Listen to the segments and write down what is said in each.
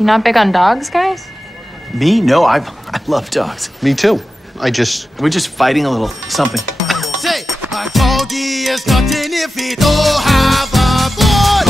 You not big on dogs, guys? Me? No, I, I love dogs. Me too. I just. We're just fighting a little something. Say, a doggy is nothing if he don't have a boy.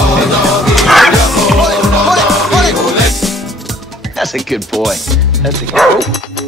That's a good boy. That's a good boy.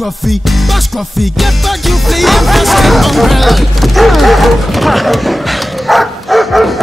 Bash, Gruffy. Get back, you umbrella.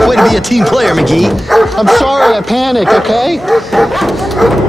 Way to be a team player, McGee. I'm sorry I panicked, okay?